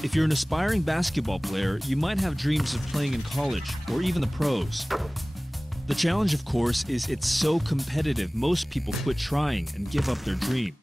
If you're an aspiring basketball player, you might have dreams of playing in college or even the pros. The challenge, of course, is it's so competitive most people quit trying and give up their dream.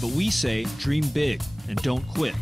But we say dream big and don't quit.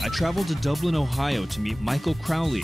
I traveled to Dublin, Ohio to meet Michael Crowley,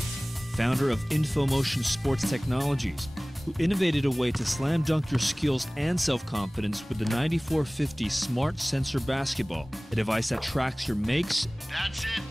founder of InfoMotion Sports Technologies, who innovated a way to slam dunk your skills and self confidence with the 94Fifty Smart Sensor Basketball, a device that tracks your makes,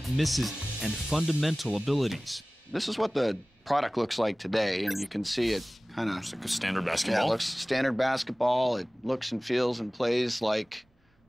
misses, and fundamental abilities. This is what the product looks like today, and you can see it kind of. It's like a standard Yeah, basketball. it looks standard basketball. It looks and feels and plays like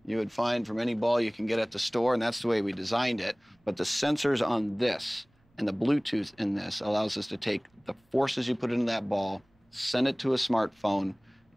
you would find from any ball you can get at the store, and that's the way we designed it. But the sensors on this and the Bluetooth in this allows us to take the forces you put into that ball, send it to a smartphone,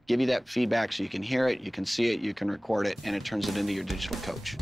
give you that feedback so you can hear it, you can see it, you can record it, and it turns it into your digital coach.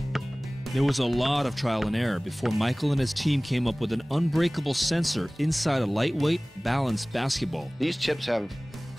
There was a lot of trial and error before Michael and his team came up with an unbreakable sensor inside a lightweight, balanced basketball. These chips have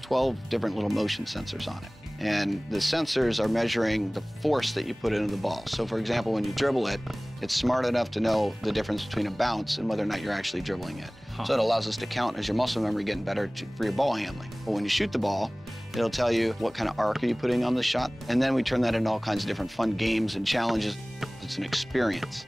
12 different little motion sensors on it. And the sensors are measuring the force that you put into the ball. So, for example, when you dribble it, it's smart enough to know the difference between a bounce and whether or not you're actually dribbling it. So it allows us to count as your muscle memory getting better to, for your ball handling. But when you shoot the ball, it'll tell you what kind of arc are you putting on the shot. And then we turn that into all kinds of different fun games and challenges. It's an experience.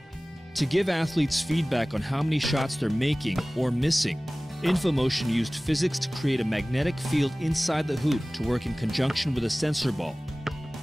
To give athletes feedback on how many shots they're making or missing, InfoMotion used physics to create a magnetic field inside the hoop to work in conjunction with a sensor ball.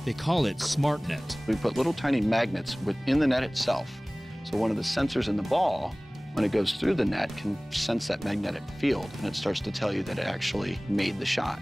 They call it SmartNet. We put little tiny magnets within the net itself. So one of the sensors in the ball, when it goes through the net, can sense that magnetic field, and it starts to tell you that it actually made the shot.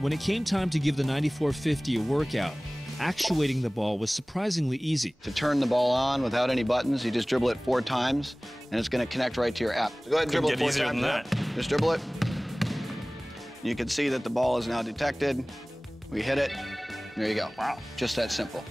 When it came time to give the 94Fifty a workout, actuating the ball was surprisingly easy. To turn the ball on without any buttons, you just dribble it four times, and it's going to connect right to your app. So go ahead and Couldn't dribble it get four easier times. than that. Just dribble it. You can see that the ball is now detected. We hit it. There you go. Wow. Just that simple.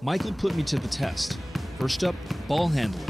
Michael put me to the test. First up, ball handling.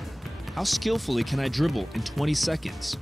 How skillfully can I dribble in 20 seconds?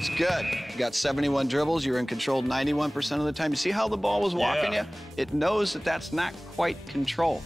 It's good. You got 71 dribbles. You're in control 91% of the time. You see how the ball was walking Yeah. you? It knows that that's not quite control.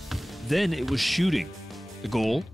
Then it was shooting. The goal?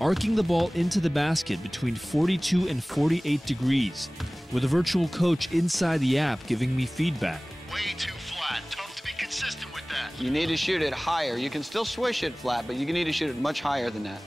Arcing the ball into the basket between 42 and 48 degrees, with a virtual coach inside the app giving me feedback. Way too flat. Tough to be consistent with that. You need to shoot it higher. You can still swish it flat, but you need to shoot it much higher than that.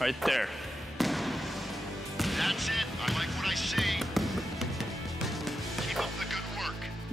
Right there. That's it.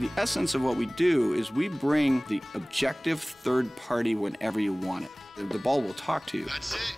The essence of what we do is we bring the objective third party whenever you want it. The- The ball will talk to you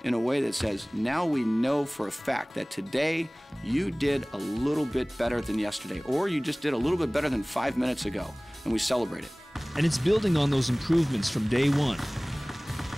in a way that says, now we know for a fact that today you did a little bit better than yesterday, or you just did a little bit better than five minutes ago, and we celebrate it. And it's building on those improvements from day one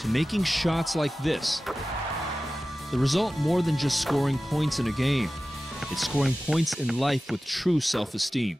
to making shots like this. The result more than just scoring points in a game, it's scoring points in life with true self esteem.